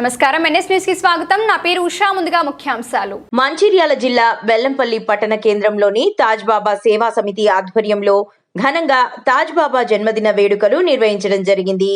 నమస్కారం. ఎన్ఎస్ న్యూస్కి స్వాగతం. నా పేరు ఉషా. ముందుగా ముఖ్యాంశాలు. మంచిర్యాల జిల్లా బెల్లంపల్లి పట్టణ కేంద్రంలోని తాజ్ బాబా సేవా సమితి ఆధ్వర్యంలో ఘనంగా తాజ్ బాబా జన్మదిన వేడుకలు నిర్వహించడం జరిగింది.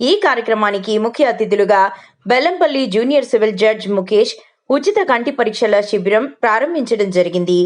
ఈ కార్యక్రమానికి ముఖ్య అతిథులుగా Bellampalli junior civil judge Mukesh ఉచిత కంటి పరీక్షల శిబిరం ప్రారంభించడం జరిగింది.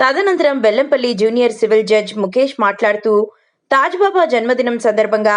తదనంతరం Bellampalli junior civil judge Mukesh మాట్లాడుతూ తాజ్ బాబా జన్మదినం సందర్భంగా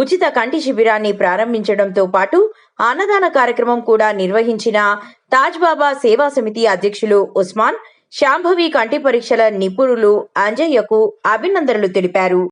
ఉచిత కంటి శిబిరాన్ని ప్రారంభించడంతో పాటు అన్నదాన కార్యక్రమం కూడా నిర్వహించిన తాజ్ బాబా సేవా సమితి అధ్యక్షులు ఉస్మాన్ శాంభవి కంటి పరీక్షల నిపుణులు అంజయ్యకు అభినందనలు తెలిపారు.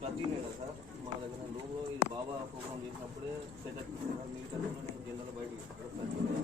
ప్రతి నెల సార్ మా దగ్గర రూమ్లో ఈ బాబా ప్రోగ్రామ్ చేసినప్పుడే సెటప్ మిగతా నేను జనరల్ బయటికి ప్రతి నెల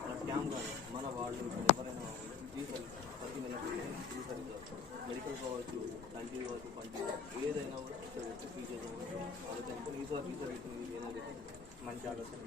మన క్యాంప్ కానీ మన వాళ్ళు ఎవరైనా తీసారు ప్రతి నెల తీసారు మెడికల్ కావచ్చు కంటి కావచ్చు పంటి ఏదైనా కూడా ఫీచర్స్ ఆలోచన ఈ సార్ ఫీచర్ అవుతుంది ఏదైనా మంచి ఆలోచన.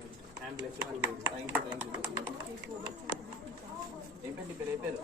Ambulance thank you thank you పేరు ఏ పేరు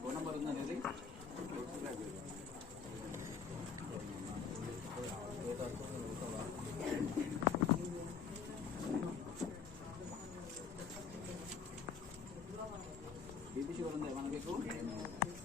ఫోన్ నెంబర్ ఉందా అనేది బీపీ షుగర్ ఉందా ఏమన్నా మీకు?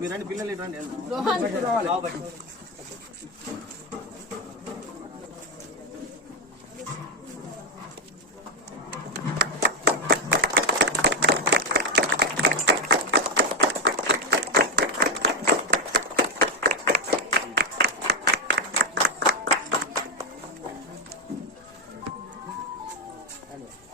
మీరు రండి పిల్లలు ఇటు రండి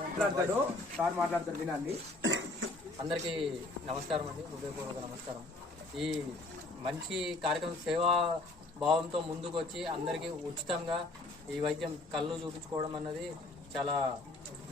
మాట్లాడతాడు. సార్ మాట్లాడతాడు వినండి. అందరికీ నమస్కారం అండి. హృదయపూర్వక నమస్కారం. ఈ మంచి కార్యక్రమం సేవా భావంతో ముందుకు వచ్చి అందరికీ ఉచితంగా ఈ వైద్యం కళ్ళు చూపించుకోవడం అన్నది చాలా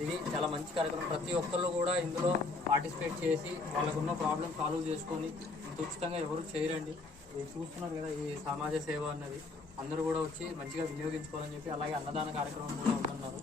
ఇది చాలా మంచి కార్యక్రమం. ప్రతి ఒక్కళ్ళు కూడా ఇందులో పార్టిసిపేట్ చేసి వాళ్ళకున్న ప్రాబ్లం సాల్వ్ చేసుకొని ఇంత ఉచితంగా ఎవరు చేయరండి. ఇది చూస్తున్నారు కదా ఈ సమాజ సేవ అన్నది. అందరూ కూడా వచ్చి మంచిగా వినియోగించుకోవాలని చెప్పి అలాగే అన్నదాన కార్యక్రమం కూడా ఉంటున్నారు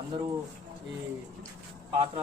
అందరూ ఈ పాత్ర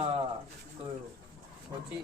వచ్చి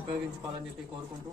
ఉపయోగించుకోవాలని చెప్పి కోరుకుంటూ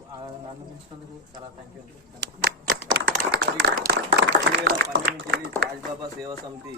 అందించినందుకు చాలా థ్యాంక్ యూ అండి. రెండు వేల పన్నెండు రాజ్బాబా సేవా సమితి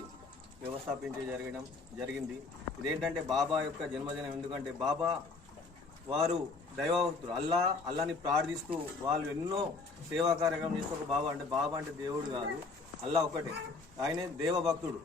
వ్యవస్థాపించే జరగడం జరిగింది. ఇదేంటంటే బాబా యొక్క జన్మదినం. ఎందుకంటే బాబా వారు దైవభక్తులు అల్లా అల్లాని ప్రార్థిస్తూ వాళ్ళు ఎన్నో సేవా కార్యక్రమం చేస్తూ ఒక బాబా అంటే బాబా అంటే దేవుడు కాదు. అల్లా ఒకటే ఆయనే దేవభక్తుడు.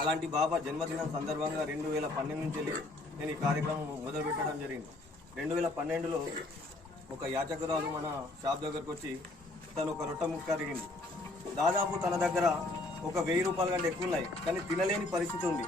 అలాంటి బాబా జన్మదినం సందర్భంగా రెండు వేల పన్నెండు నుంచి వెళ్ళి నేను ఈ కార్యక్రమం మొదలు పెట్టడం జరిగింది. రెండు వేల పన్నెండులో ఒక యాచకురాలు మన షాప్ దగ్గరకు వచ్చి తను ఒక రొట్టె ముక్క అరిగింది. దాదాపు తన దగ్గర ఒక వెయ్యి రూపాయల కంటే ఎక్కువ ఉన్నాయి. కానీ తినలేని పరిస్థితి ఉంది.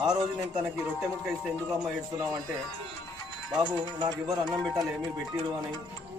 ఆ రోజు నేను తనకి రొట్టె ముక్క ఇస్తే ఎందుకు అమ్మ ఏడుస్తున్నాం అంటే బాబు నాకు ఎవరు అన్నం పెట్టాలి మీరు పెట్టిరు అని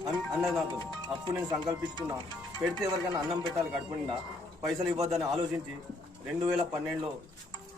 అన్- అన్నది నాకు. అప్పుడు నేను సంకల్పించుకున్నా. పెడితే ఎవరికైనా అన్నం పెట్టాలి కడుపు నిండా పైసలు ఇవ్వద్దని ఆలోచించి రెండు వేల పన్నెండులో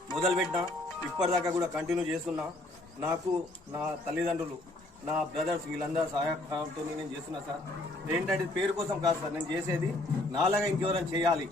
మొదలుపెట్టినా. ఇప్పటిదాకా కూడా కంటిన్యూ చేస్తున్నా. నాకు నా తల్లిదండ్రులు నా బ్రదర్స్ వీళ్ళందరూ సహాయంతో నేను చేస్తున్నా సార్. ఏంటంటే పేరు కోసం కాదు సార్ నేను చేసేది నాలాగా ఇంకెవరైనా చేయాలి.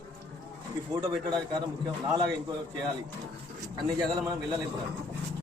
ఈ ఫోటో పెట్టడానికి కారణం ముఖ్యం నాలాగా ఇంకొకరు చేయాలి. అన్ని జగలు మనం వెళ్ళలేదు సార్.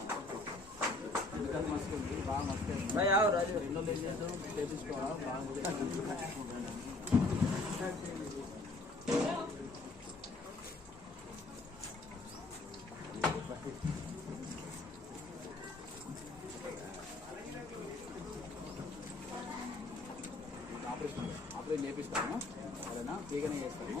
ఆపరేషన్ ఆపరేషన్ చేపిస్తాము సరేనా? ఫ్రీగానే చేస్తాము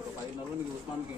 ఒక పది మీకు ఉస్మాన్కి